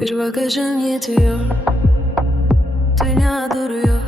Bir bakışın yetiyor. Dünya duruyor.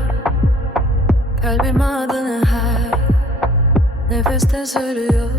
Kalbim adını her Nefeste söylüyor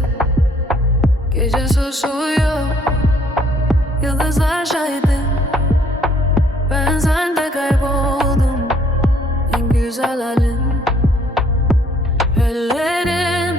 Gece susuyor Yıldızlar şahidim Ben sende kayboldum. En güzel halin Ellerim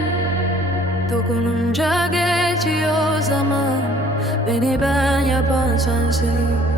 Dokununca geçiyor zaman. Beni ben yapan sensin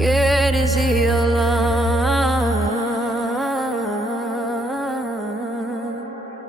Gerisi yalan.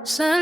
Sen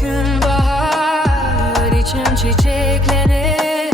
gün bahar içim çiçeklenir.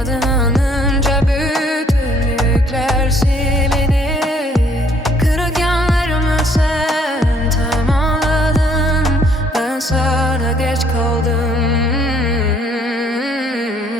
Adını anınca bütün silinir. Kırık yanlarımı sen tamamladın. Ben sana geç kaldım.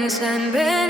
Sen beni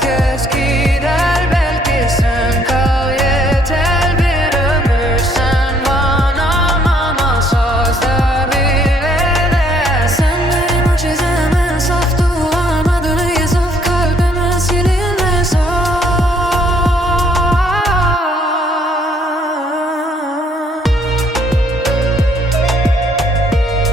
curves.